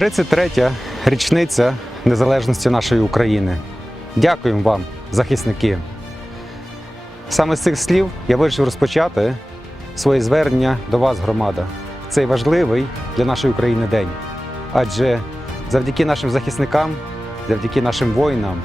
33-я річниця незалежності нашої України. Дякуємо вам, захисники. Саме з цих слів я вирішив розпочати своє звернення до вас, громада. Цей важливий для нашої України день. Адже завдяки нашим захисникам, завдяки нашим воїнам,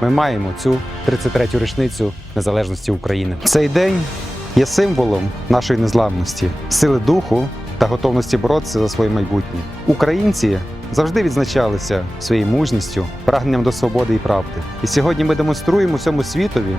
ми маємо цю 33-ю річницю незалежності України. Цей день є символом нашої незламності, сили духу та готовності боротися за своє майбутнє. Українці завжди відзначалися своєю мужністю, прагненням до свободи і правди. І сьогодні ми демонструємо всьому світові,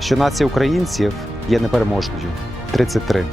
що нація українців є непереможною. 33.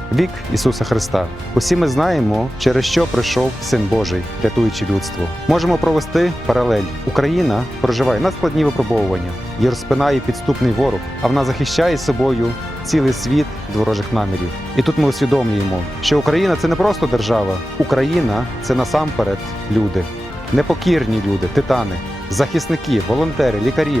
Вік Ісуса Христа. Усі ми знаємо, через що прийшов Син Божий, рятуючи людство. Можемо провести паралель. Україна проживає надскладні випробовування, її розпинає підступний ворог, а вона захищає собою цілий світ ворожих намірів. І тут ми усвідомлюємо, що Україна це не просто держава, Україна це насамперед люди, непокірні люди, титани, захисники, волонтери, лікарі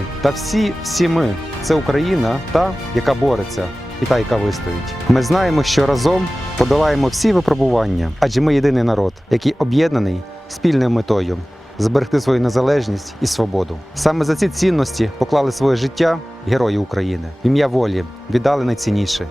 та всі, всі ми. Це Україна, та яка бореться, і та, яка вистоїть. Ми знаємо, що разом подолаємо всі випробування, адже ми єдиний народ, який об'єднаний спільною метою зберегти свою незалежність і свободу. Саме за ці цінності поклали своє життя герої України. Ім'я волі віддали найцінніше.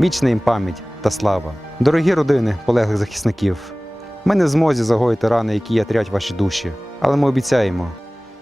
Вічна їм пам'ять та слава. Дорогі родини полеглих захисників. Ми не в змозі загоїти рани, які ятрять ваші душі, але ми обіцяємо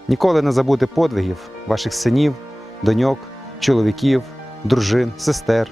ніколи не забути подвигів ваших синів, доньок, чоловіків, дружин, сестер,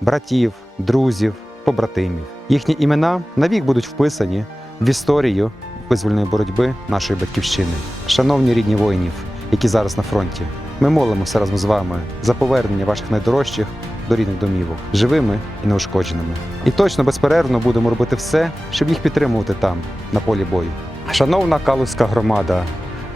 братів, друзів, побратимів. Їхні імена навік будуть вписані в історію визвольної боротьби нашої батьківщини. Шановні рідні воїнів, які зараз на фронті, ми молимося разом з вами за повернення ваших найдорожчих до рідних домівок, живими і неушкодженими. І точно безперервно будемо робити все, щоб їх підтримувати там, на полі бою. Шановна Калузька громада,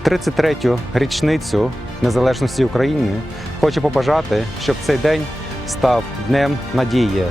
33-ю річницю незалежності України хочу побажати, щоб цей день став днем надії,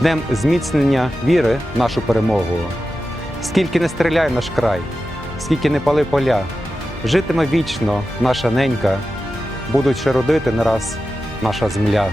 днем зміцнення віри в нашу перемогу. Скільки не стріляє наш край, скільки не пали поля, житиме вічно наша ненька, будуть ще родити не раз наша земля.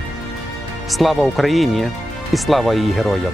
Слава Україні і слава її героям!